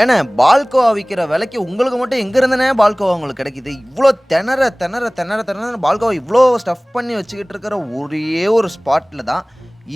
ஏன்னா பால்கோவா விற்கிற விலைக்கு உங்களுக்கு மட்டும் எங்கேருந்துனே பால்கோவா உங்களுக்கு கிடைக்குது. இவ்வளோ திணற திணற திணற திணற பால்கோவா இவ்வளோ ஸ்டஃப் பண்ணி வச்சுக்கிட்டு இருக்கிற ஒரே ஒரு ஸ்பாட்டில் தான்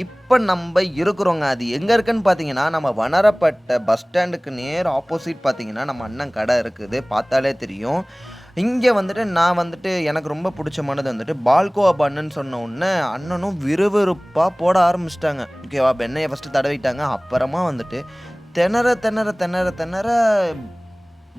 இப்போ நம்ம இருக்கிறோங்க. அது எங்கே இருக்குன்னு பார்த்தீங்கன்னா நம்ம வனரப்பட்ட பஸ் ஸ்டாண்டுக்கு நேர் ஆப்போசிட் பார்த்தீங்கன்னா நம்ம அண்ணன் கடை இருக்குது. பார்த்தாலே தெரியும். இங்கே வந்துட்டு நான் வந்துட்டு எனக்கு ரொம்ப பிடிச்சமானது வந்துட்டு பால்கோவா பண்ணுன்னு சொன்ன உடனே அண்ணனும் விறுவிறுப்பாக போட ஆரம்பிச்சிட்டாங்க. ஓகேவா? வெண்ணெயை ஃபஸ்ட்டு தடவிட்டாங்க. அப்புறமா வந்துட்டு திணற திணற திணற திணற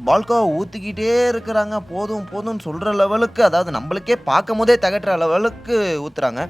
பால்கோவா ஊற்றிக்கிட்டே இருக்கிறாங்க. போதும் போதும்னு சொல்கிற லெவலுக்கு அதாவது நம்மளுக்கே பார்க்கும் போதே தகட்டுற லெவலுக்கு ஊற்றுறாங்க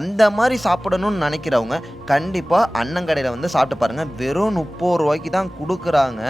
அந்த மாதிரி சாப்பிடணும்னு நினைக்கிறவங்க கண்டிப்பாக அன்னங்கடையில் வந்து சாப்பிட்டு பாருங்கள் வெறும் முப்பது ரூபாய்க்கு தான் கொடுக்குறாங்க.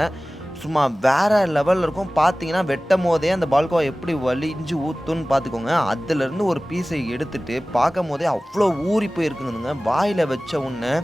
சும்மா வேறு லெவலில் இருக்கும். பார்த்தீங்கன்னா வெட்டும் போதே அந்த பால்கோவா எப்படி வலிஞ்சு ஊற்றுன்னு பார்த்துக்கோங்க அதுலேருந்து ஒரு பீஸை எடுத்துகிட்டு பார்க்கும் போதே அவ்வளோ ஊறி போயிருக்குங்க வாயில் வச்ச உடனே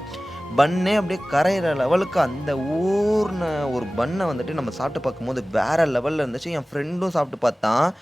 பன்னே அப்படியே கரையிற லெவலுக்கு அந்த ஊர்ன ஒரு பண்ணை வந்துட்டு நம்ம சாப்பிட்டு பார்க்கும்போது வேற லெவலில் இருந்துச்சு. என் ஃப்ரெண்டும் சாப்பிட்டு பார்த்தான்.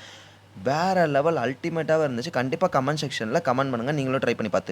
வேற லெவல் அல்டிமேட்டாக இருந்துச்சு. கண்டிப்பாக கமெண்ட் செக்ஷனில் கமெண்ட் பண்ணுங்கள் நீங்களும் ட்ரை பண்ணி பார்த்து